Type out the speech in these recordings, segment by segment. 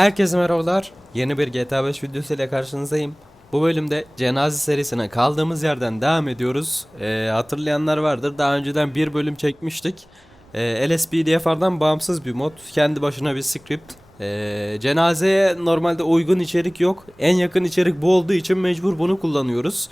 Herkese merhabalar. Yeni bir GTA 5 videosu ile karşınızdayım. Bu bölümde cenaze serisine kaldığımız yerden devam ediyoruz. Ee, hatırlayanlar vardır. Daha önceden bir bölüm çekmiştik. Ee, LSPDFR'dan bağımsız bir mod. Kendi başına bir script. Ee, cenazeye normalde uygun içerik yok. En yakın içerik bu olduğu için mecbur bunu kullanıyoruz.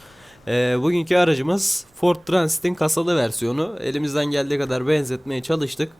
Ee, bugünkü aracımız Ford Transit'in kasalı versiyonu. Elimizden geldiği kadar benzetmeye çalıştık.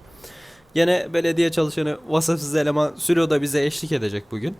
Yine belediye çalışanı vasıfsız eleman Sülo da bize eşlik edecek bugün.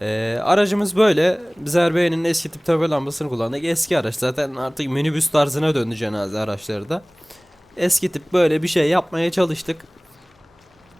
Ee, aracımız böyle. Biz Erbeğen'in eski tip tepe lambasını kullandık. Eski araç zaten artık minibüs tarzına döndü cenaze araçları da. Eski tip böyle bir şey yapmaya çalıştık.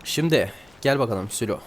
Şimdi gel bakalım Sülo.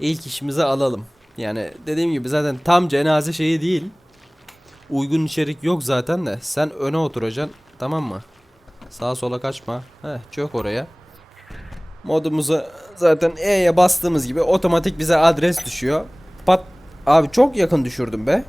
İlk işimizi alalım. Yani dediğim gibi zaten tam cenaze şeyi değil. Uygun içerik yok zaten de. Sen öne oturacaksın. Tamam mı? Sağa sola kaçma. Heh, çök oraya. Modumuzu zaten E'ye bastığımız gibi otomatik bize adres düşüyor. Pat abi çok yakın düşürdüm be.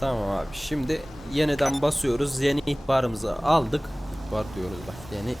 Tamam abi şimdi yeniden basıyoruz. Yeni ihbarımızı aldık. İhbar diyoruz bak yeni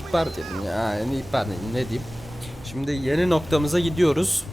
ihbar dedim ya yeni ihbar dedim ne diyeyim. Şimdi yeni noktamıza gidiyoruz.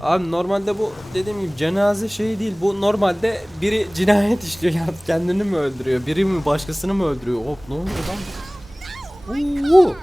Abi normalde bu dediğim gibi cenaze şeyi değil. Bu normalde biri cinayet işliyor ya kendini mi öldürüyor? Biri mi başkasını mı öldürüyor? Hop ne oluyor lan? Uuu.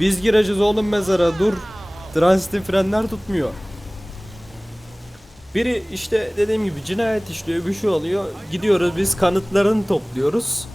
Biz gireceğiz oğlum mezara dur. Transitin frenler tutmuyor. Biri işte dediğim gibi cinayet işliyor bir şey oluyor. Gidiyoruz biz kanıtlarını topluyoruz.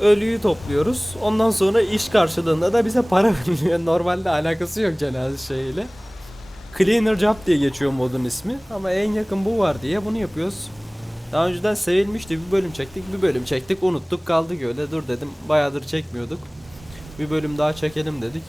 Ölüyü topluyoruz. Ondan sonra iş karşılığında da bize para veriliyor. Normalde alakası yok cenaze şeyiyle. Cleaner Job diye geçiyor modun ismi. Ama en yakın bu var diye bunu yapıyoruz. Daha önceden sevilmişti. Bir bölüm çektik, bir bölüm çektik, unuttuk, kaldık öyle. Dur dedim, bayağıdır çekmiyorduk. Bir bölüm daha çekelim dedik.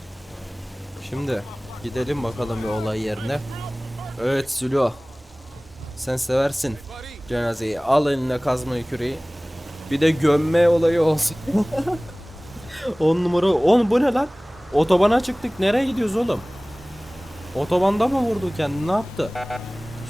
Şimdi gidelim bakalım bir olay yerine. Evet Sülo. Sen seversin cenazeyi. Al eline kazmayı küreği. Bir de gömme olayı olsun. 10 numara. On bu ne lan? Otobana çıktık. Nereye gidiyoruz oğlum? Otobanda mı vurdu kendini? Ne yaptı?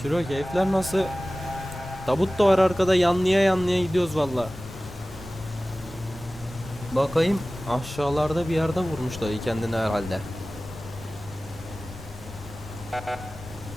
Sülo keyifler nasıl? Tabut da var arkada. Yanlıya yanlıya gidiyoruz valla. Bakayım. Aşağılarda bir yerde vurmuş dayı kendini herhalde.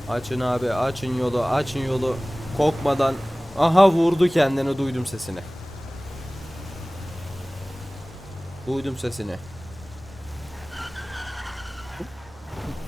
Açın abi açın yolu açın yolu. Korkmadan. Aha vurdu kendini duydum sesini. Duydum sesini.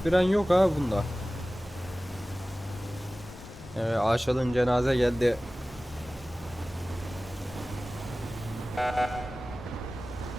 Fren yok abi bunda. Evet Aşal'ın cenaze geldi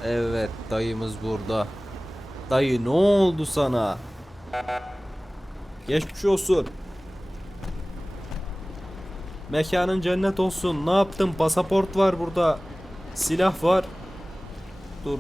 Evet dayımız burada Dayı ne oldu sana Geçmiş olsun Mekanın cennet olsun. Ne yaptın? Pasaport var burada. Silah var. Dur.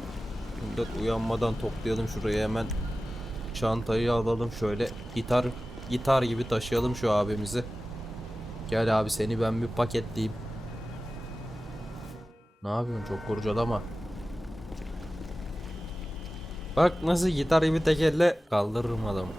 Millet uyanmadan toplayalım şuraya hemen. Çantayı alalım şöyle. Gitar gitar gibi taşıyalım şu abimizi. Gel abi seni ben bir paketleyeyim. Ne yapıyorsun? Çok kurcalama. Bak nasıl gitar gibi tek elle kaldırırım adamı.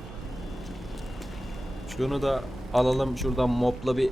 Şunu da alalım şuradan mopla bir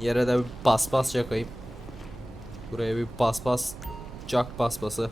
Yere de bir paspas yakayım. Buraya bir paspas. Çak paspası.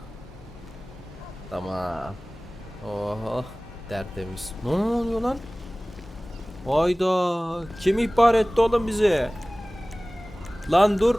Tamam. Oha. Tertemiz. Ne oluyor lan? Hayda. Kim ihbar etti oğlum bizi? Lan dur.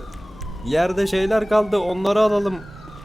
Yerde şeyler kaldı. Onları alalım.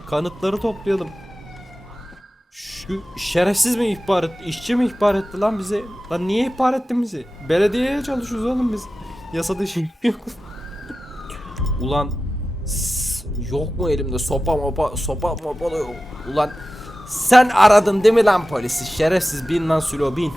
Kanıtları toplayalım. Şerefsiz mi ihbar etti? İşçi mi ihbar etti lan bizi? Lan niye ihbar ettin bizi? Belediyeye çalışıyoruz oğlum biz. Yasa dışı yok. Ulan yok mu elimde sopa mopa sopa mopa da yok. Ulan sen aradın değil mi lan polisi? Şerefsiz bin lan Sülo bin.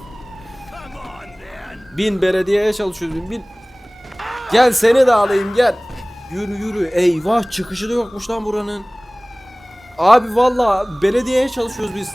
Bin belediyeye çalışıyoruz bin, bin. Gel seni de alayım gel. Yürü yürü eyvah çıkışı da yokmuş lan buranın. Abi valla belediyeye çalışıyoruz biz.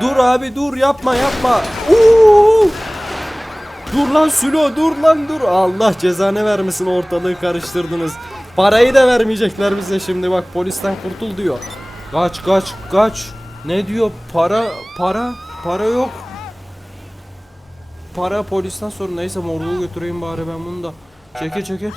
Dur abi dur yapma yapma. Uuu. Dur lan Sülo dur lan dur. Allah cezanı vermesin ortalığı karıştırdınız. Parayı da vermeyecekler bize şimdi bak polisten kurtul diyor. Kaç kaç kaç. Ne diyor? Para para para yok. Para polisten sonra neyse morluğu götüreyim bari ben bunu da. Çeke çeke.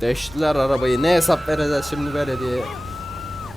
Deştiler arabayı. Ne hesap vereceğiz şimdi belediyeye?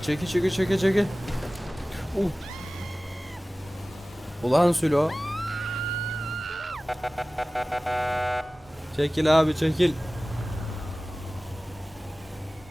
Çeke çeke çeke çeke. Uh. Ulan Sülo. Çekil abi çekil.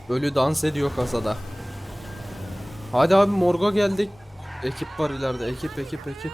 Ölü dans ediyor kasada. Hadi abi morga geldik. Ekip var ileride. Ekip ekip ekip.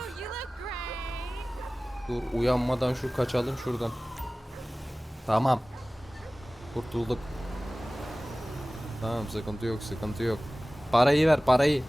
Dur uyanmadan şu kaçalım şuradan. Tamam. Kurtulduk. Tamam sıkıntı yok sıkıntı yok. Parayı ver parayı.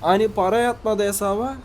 Hani para yatmadı hesaba.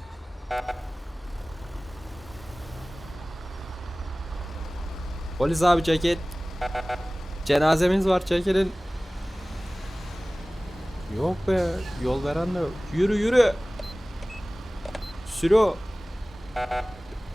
Polis abi çekil. Cenazemiz var çekilin. Yok be yol veren de yok. Yürü yürü. Sürü.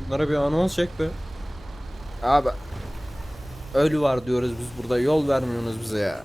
Bunlara bir anons çek be. Abi. Ölü var diyoruz biz burada yol vermiyorsunuz bize ya.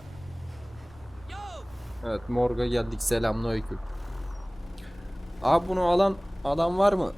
Evet morga geldik selamünaleyküm. Abi bunu alan adam var mı?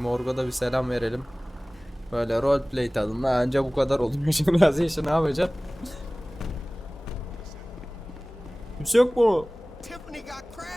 Morga da bir selam verelim. Böyle roleplay tadında anca bu kadar olmuyor cenaze işi ne yapacağım? Kimse yok mu?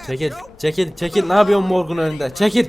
Çekil, çekil, çekil. Ne yapıyorsun morgun önünde? Çekil.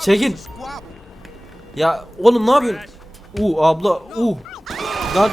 Çekil. Ya oğlum ne yapıyorsun? U abla, u. Lan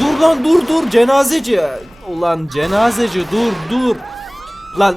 dur lan dur dur cenazeci. Ulan cenazeci dur dur. Lan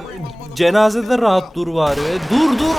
cenazede rahat dur var ya. Dur dur.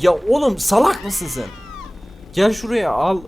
Ya oğlum salak mısın sen? Gel şuraya al.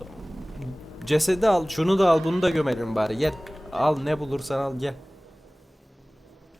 Cesedi al, şunu da al, bunu da gömelim bari. Gel. Al ne bulursan al gel.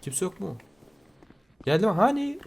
Kimse yok mu? Geldim hani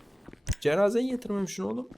cenazeyi getirmemişsin oğlum.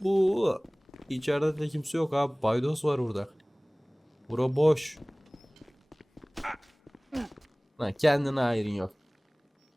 Bu içeride de kimse yok abi. Baydos var burada. Bura boş. Lan kendine ayrın yok.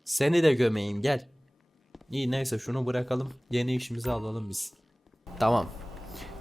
Seni de gömeyim gel. İyi neyse şunu bırakalım. Yeni işimizi alalım biz. Tamam.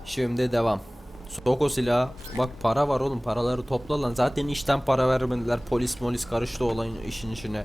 Şimdi devam. Sok o silahı. Bak para var oğlum paraları topla lan. Zaten işten para vermediler. Polis molis karıştı olayın işin içine.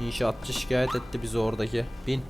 İnşaatçı şikayet etti bizi oradaki. Bin.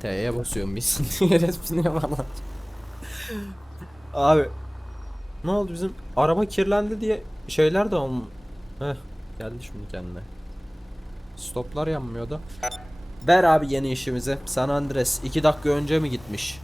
T'ye basıyorum biz. Resmini yapalım. Abi. Ne oldu bizim araba kirlendi diye şeyler de olm. Heh geldi şimdi kendine. Stoplar yanmıyordu. Ver abi yeni işimizi. San Andres 2 dakika önce mi gitmiş?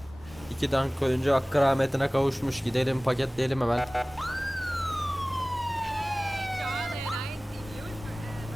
2 dakika önce hakkı rahmetine kavuşmuş. Gidelim paketleyelim hemen.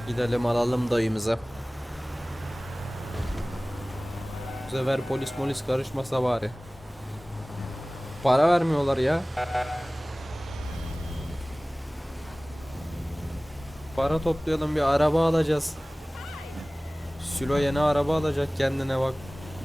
Gidelim alalım dayımızı. Bu sefer polis molis karışmasa bari. Para vermiyorlar ya. Para toplayalım bir araba alacağız. Sülo yeni araba alacak kendine bak.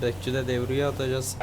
Bekçi de devreye atacağız.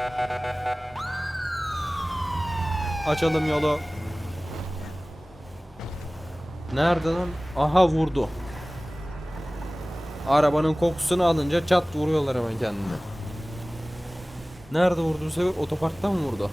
Açalım yolu. Nerede lan? Aha vurdu. Arabanın kokusunu alınca çat vuruyorlar hemen kendine. Nerede vurdu bu sefer? Otoparkta mı vurdu?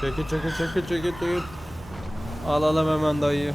Çekil çekil çekil çekil çekil. Alalım hemen dayıyı.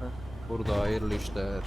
Heh, Burada hayırlı işler.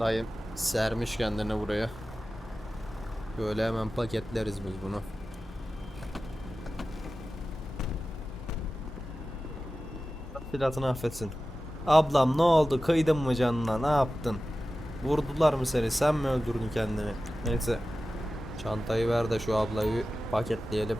Dayım sermiş kendini buraya. Böyle hemen paketleriz biz bunu. Filatını affetsin. Ablam ne oldu? Kıydın mı canına? Ne yaptın? Vurdular mı seni? Sen mi öldürdün kendini? Neyse. Çantayı ver de şu ablayı paketleyelim.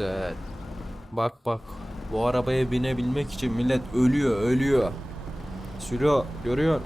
Güzel. Bak bak. Bu arabaya binebilmek için millet ölüyor, ölüyor. Sürüyor, görüyor.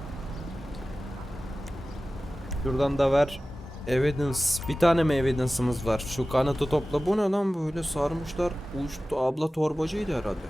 Şuradan da ver. Evidence. Bir tane mi evidence'ımız var? Şu kanıtı topla. Bu ne lan böyle sarmışlar. Uçtu. Abla torbacıydı herhalde.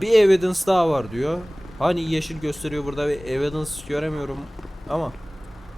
Bir evidence daha var diyor. Hani yeşil gösteriyor burada bir evidence göremiyorum ama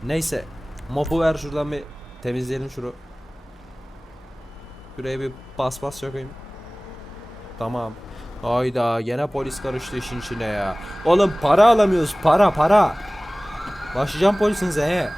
neyse. Mopu ver şuradan bir temizleyelim şunu. Şuraya bir bas bas yapayım. Tamam. Hayda gene polis karıştı işin içine ya. Oğlum para alamıyoruz para para. Başlayacağım polisinize he.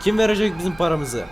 Kim verecek bizim paramızı?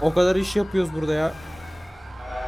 O kadar iş yapıyoruz burada ya.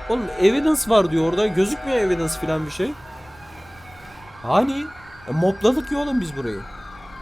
Oğlum evidence var diyor orada. Gözükmüyor evidence filan bir şey. Hani? E, mopladık ya oğlum biz burayı.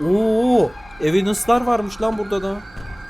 Oo, evidence'lar varmış lan burada da.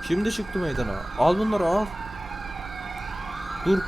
Şimdi çıktı meydana. Al bunları al. Dur.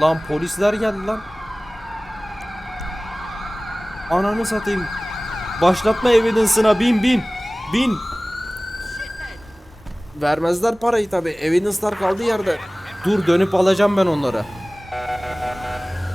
Lan polisler geldi lan. Ananı satayım. Başlatma evidence'ına bin bin. Bin. Vermezler parayı tabi. Evidence'lar kaldı yerde. Dur dönüp alacağım ben onları.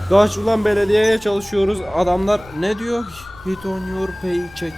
Kaç ulan belediyeye çalışıyoruz. Adamlar ne diyor? Hit on your paycheck.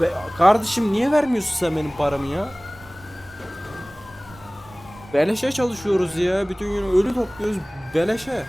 Be kardeşim niye vermiyorsun sen benim paramı ya? Beleşe çalışıyoruz ya. Bütün gün ölü topluyoruz. Beleşe.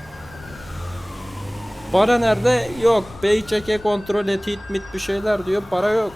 Para nerede? Yok. Paycheck'e kontrol et, hit mit bir şeyler diyor. Para yok.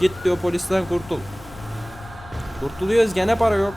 Git diyor polisten kurtul. Kurtuluyoruz gene para yok.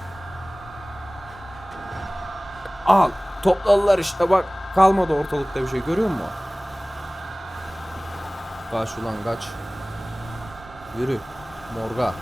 Al. Topladılar işte bak. Kalmadı ortalıkta bir şey görüyor musun? Kaç ulan kaç. Yürü. Morga.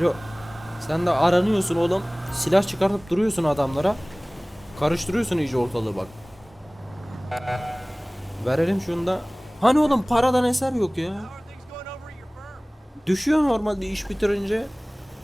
Yürü. Sen de aranıyorsun oğlum. Silah çıkartıp duruyorsun adamlara. Karıştırıyorsun iyice ortalığı bak. Verelim şunu da. Hani oğlum paradan eser yok ya. Düşüyor normalde iş bitirince.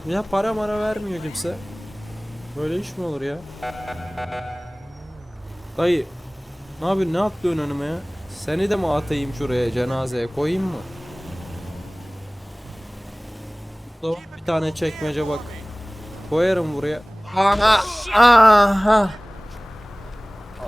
Ya para mara vermiyor kimse. Böyle iş mi olur ya? Dayı. Ne yapıyorsun? Ne atlıyorsun önüme ya? Seni de mi atayım şuraya cenazeye koyayım mı? Burada bir tane çekmece bak. Koyarım buraya. Aha! Aha!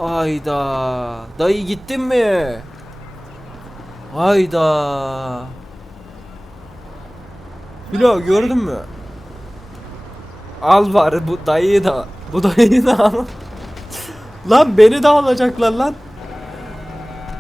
Ayda. Dayı gittin mi? Hayda. Bilo gördün mü? Al var bu dayıyı da. Bu dayıyı da al. lan beni de alacaklar lan.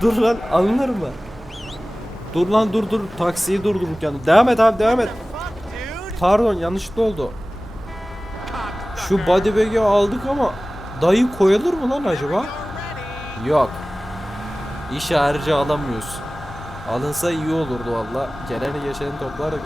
Dur lan alınır mı? Dur lan dur dur taksiyi durdururken. Devam et abi devam et. Pardon yanlışlıkla oldu. Şu body bag'i aldık ama dayı koyulur mu lan acaba? Yok. İş harcı alamıyoruz. Alınsa iyi olurdu valla. Geleni geçeni toplardık.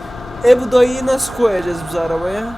E bu dayıyı nasıl koyacağız biz arabaya?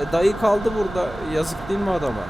E dayı kaldı burada. Yazık değil mi adama?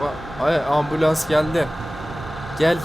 Bak, ay ambulans geldi. Gel.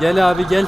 Gel abi gel.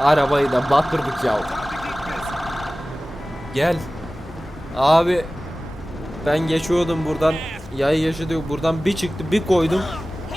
Arabayı da batırdık ya. Gel. Abi ben geçiyordum buradan. Yay diyor buradan bir çıktı bir koydum.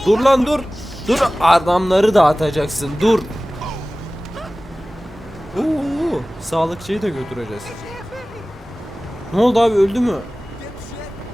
Dur lan dur. Dur adamları da atacaksın. Dur. Oo, sağlıkçıyı da götüreceğiz. Ne oldu abi öldü mü?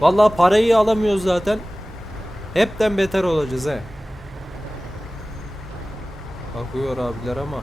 Vallahi parayı alamıyoruz zaten. Hepten beter olacağız he. Bakıyor abiler ama.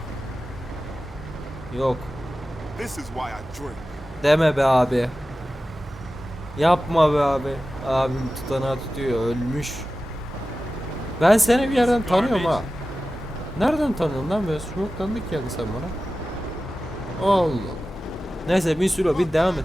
Yok. Deme be abi. Yapma be abi. Abim tutanağı tutuyor ölmüş. Ben seni bir yerden tanıyorum ha. Nereden tanıyorsun lan böyle çok tanıdık geldi sen bana. Allah. Neyse bir sürü bir devam et.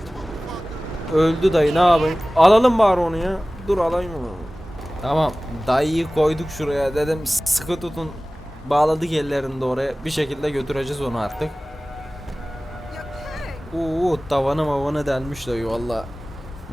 Öldü dayı ne yapayım? Alalım bari onu ya. Dur alayım onu. Tamam dayıyı koyduk şuraya dedim sıkı tutun. Bağladık ellerini de oraya. Bir şekilde götüreceğiz onu artık. Uuu tavanı mavanı delmiş dayı valla.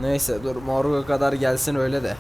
Neyse dur morga kadar gelsin öyle de.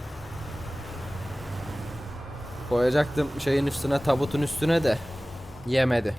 Koyacaktım şeyin üstüne tabutun üstüne de. Yemedi.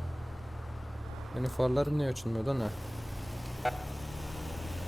Benim farlarım niye açılmıyor da ne?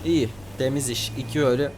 İyi temiz iş iki ölü.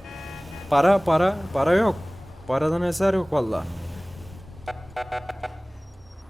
Para para para yok. Paradan eser yok valla.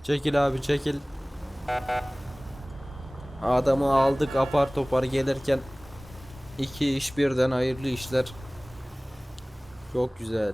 Çekil abi çekil. Adamı aldık apar topar gelirken iki iş birden hayırlı işler. Çok güzel.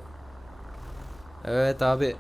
Evet abi.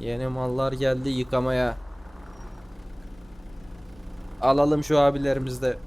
Yeni mallar geldi yıkamaya. Alalım şu abilerimizde.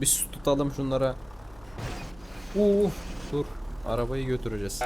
Bir su tutalım şunlara. Uf, dur. Arabayı götüreceğiz.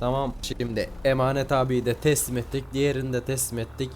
Tamam şimdi emanet abiyi de teslim ettik. Diğerini de teslim ettik.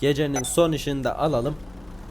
Gecenin son işini de alalım.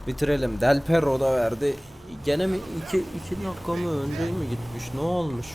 Bitirelim. Del Perro da verdi. gene mi iki, iki dakika mı önce mi gitmiş ne olmuş?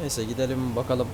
Neyse gidelim bakalım.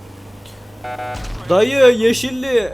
Dayı yeşilli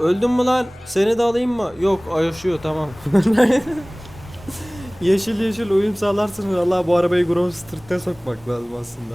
öldün mü lan? Seni de alayım mı? Yok yaşıyor tamam. yeşil yeşil uyum sağlarsın. Allah bu arabayı Grove Street'e sokmak lazım aslında.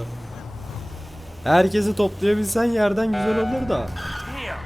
Herkesi toplayabilsen yerden güzel olur da.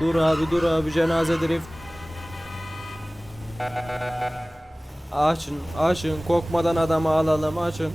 Dur abi dur abi cenaze drift. Açın açın kokmadan adamı alalım açın.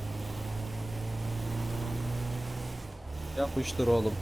Yapıştır oğlum.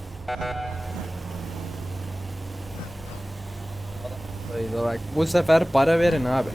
Haydi bak bu sefer para verin abi.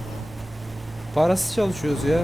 Parası çalışıyoruz ya.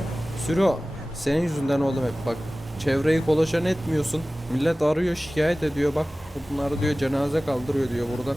Sürü senin yüzünden oğlum hep bak. Çevreyi kolaçan etmiyorsun. Millet arıyor şikayet ediyor bak. Bunları diyor cenaze kaldırıyor diyor buradan.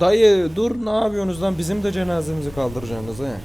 Dayı dur ne yapıyorsunuz lan bizim de cenazemizi kaldıracaksınız he.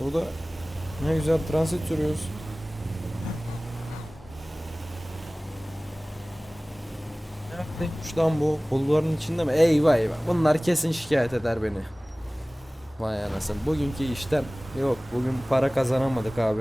Burada ne güzel transit sürüyoruz. Neredeymiş lan bu? Bulvarın içinde mi? Eyvah eyvah. Bunlar kesin şikayet eder beni. Vay anasını. Bugünkü işten yok. Bugün para kazanamadık abi.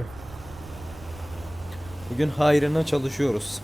Bugün hayrına çalışıyoruz.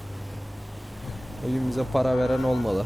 Bugün bize para veren olmalı.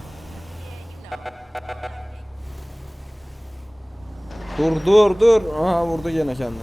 Dur dur dur. Aha vurdu gene kendini.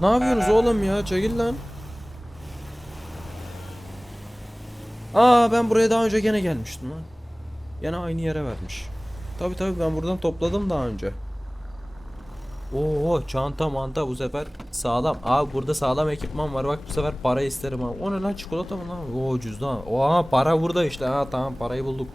Ne yapıyorsunuz oğlum ya? Çekil lan. Aa ben buraya daha önce gene gelmiştim lan. Gene aynı yere vermiş. Tabi tabi ben buradan topladım daha önce. Oo çanta manta bu sefer sağlam. Abi burada sağlam ekipman var bak bu sefer para isterim abi. O ne lan çikolata mı lan? Oo cüzdan. Oha para burada işte. Ha tamam parayı bulduk.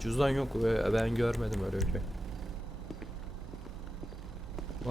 Cüzdan yok ve ben görmedim öyle bir şey.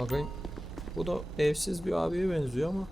Bakayım. Bu da evsiz bir abiye benziyor ama.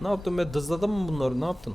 Ne yaptın be dızladın mı bunları ne yaptın?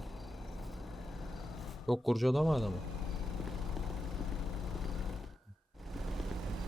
Yok kurcalama adamı.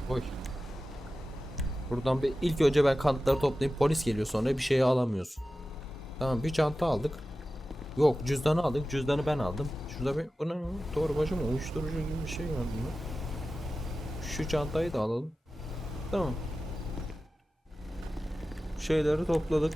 Oy. Buradan bir ilk önce ben kanıtları toplayayım polis geliyor sonra bir şeyi alamıyorsun. Tamam bir çanta aldık. Yok cüzdanı aldık cüzdanı ben aldım. Şurada bir bu ne lan? torbacı mı uyuşturucu gibi bir şey var bunda. Şu çantayı da alalım. Tamam. Şeyleri topladık.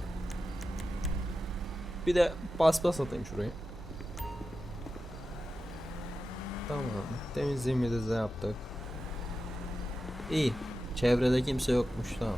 Bir de paspas atayım şuraya. Tamam. Temizliğimizi de yaptık. İyi. Çevrede kimse yokmuş tamam.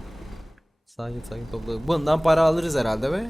Sakin sakin topladık. Bundan para alırız herhalde be.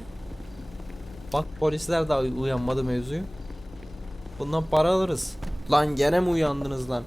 Bak polisler daha uyanmadı mevzuyu. Bundan para alırız. Lan gene mi uyandınız lan?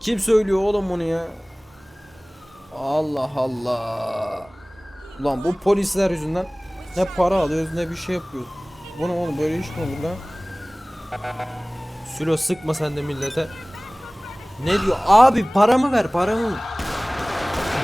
Kim söylüyor oğlum bunu ya? Allah Allah. Ulan bu polisler yüzünden ne para alıyoruz ne bir şey yapıyoruz. Bu ne oğlum böyle iş mi olur lan? Sülo sıkma sen de millete. Ne diyor? Abi paramı ver paramı.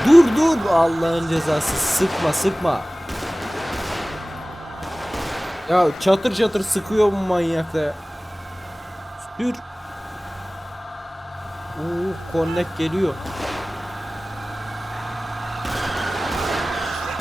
Dur dur Allah'ın cezası sıkma sıkma. Ya çatır çatır sıkıyor bu manyak da. Sür. Oo connect geliyor.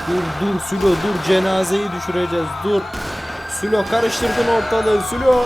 Dur dur Sülo dur cenazeyi düşüreceğiz dur. Sülo karıştırdın ortalığı Sülo.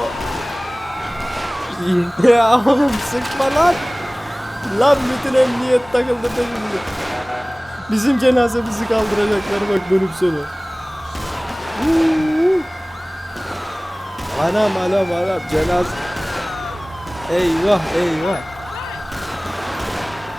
ya oğlum sıkma lan. Lan bütün emniyet takıldı peşimde. Bizim cenazemizi kaldıracaklar bak bölüm sonu. Anam anam anam cenaz. Eyvah eyvah.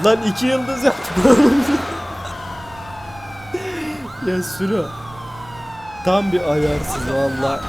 Lan iki yıldız yaptım. ya Sülo. Tam bir ayarsız valla.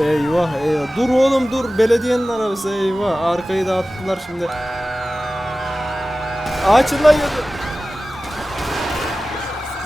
Eyvah eyvah. Dur oğlum dur. Belediyenin arabası eyvah. Arkayı da attılar şimdi. Açın lan yolu.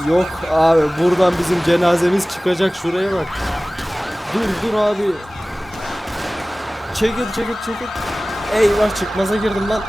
Yok abi buradan bizim cenazemiz çıkacak şuraya bak. Dur dur abi. Çekil çekil çekil. Eyvah çıkmaza girdim lan.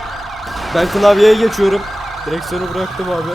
Ben klavyeye geçiyorum. Direksiyonu bıraktım abi.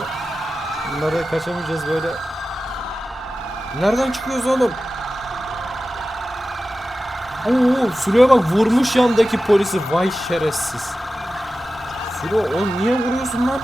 Bunlara kaçamayacağız böyle. Nereden çıkıyoruz oğlum? Oo, Sülo'ya bak vurmuş yandaki polisi. Vay şerefsiz. Sülo oğlum niye vuruyorsun lan?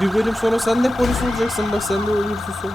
Bir bölüm sonra sen de polis olacaksın bak sen de ölürsün sonra.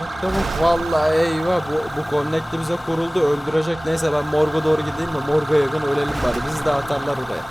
Bak da vallahi eyvah bu, bu connect'i bize kuruldu öldürecek. Neyse ben morga doğru gideyim de morga yakın ölelim bari. Bizi de atarlar oraya.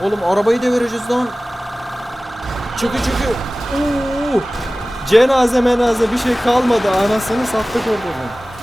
Oğlum arabayı devireceğiz lan. Çıkı çıkı. Oo. Cenaze menaze bir şey kalmadı. Anasını sattık orada.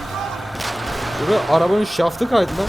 Şurada arabanın şaftı kaydı lan.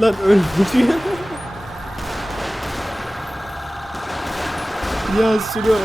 lan ölmüş ya. ya Sürü.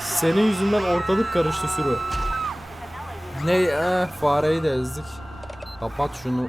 Senin yüzünden ortalık karıştı Sürü. Ne eh, fareyi de ezdik. Kapat şunu.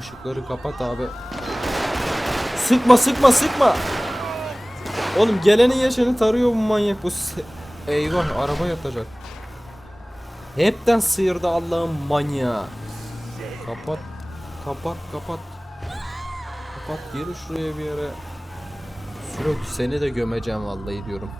Işıkları kapat abi. Sıkma sıkma sıkma. Oğlum gelenin yaşını tarıyor bu manyak bu. Eyvah araba yatacak. Hepten sıyırdı Allah'ın manyağı. Kapat. Kapat kapat. Kapat gir şuraya bir yere. Sürök seni de gömeceğim vallahi diyorum.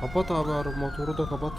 Kapat abi araba motoru da kapat.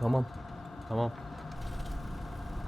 Tamam. Tamam.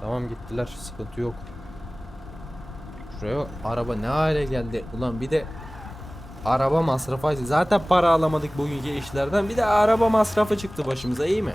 Tamam gittiler. Sıkıntı yok. Şuraya araba ne hale geldi. Ulan bir de araba masrafı. Zaten para alamadık bugünkü işlerden. Bir de araba masrafı çıktı başımıza iyi mi?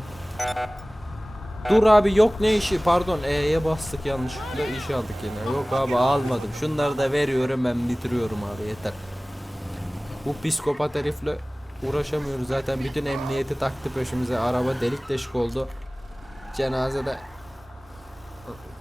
Dur abi yok ne işi? Pardon E'ye bastık yanlışlıkla işi aldık yine. Yok abi almadım. Şunları da veriyorum ben bitiriyorum abi yeter. Bu psikopat herifle uğraşamıyoruz. Zaten bütün emniyeti taktı peşimize. Araba delik deşik oldu. Cenazede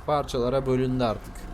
parçalara bölündü artık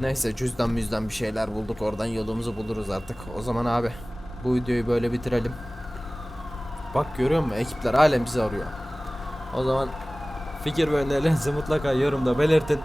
Neyse cüzdan müzdan bir şeyler bulduk oradan yolumuzu buluruz artık o zaman abi bu videoyu böyle bitirelim Bak görüyor musun? Ekipler halen bizi arıyor. O zaman fikir ve önerilerinizi mutlaka yorumda belirtin.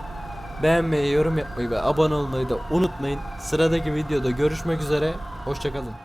Beğenmeyi, yorum yapmayı ve abone olmayı da unutmayın. Sıradaki videoda görüşmek üzere. Hoşçakalın.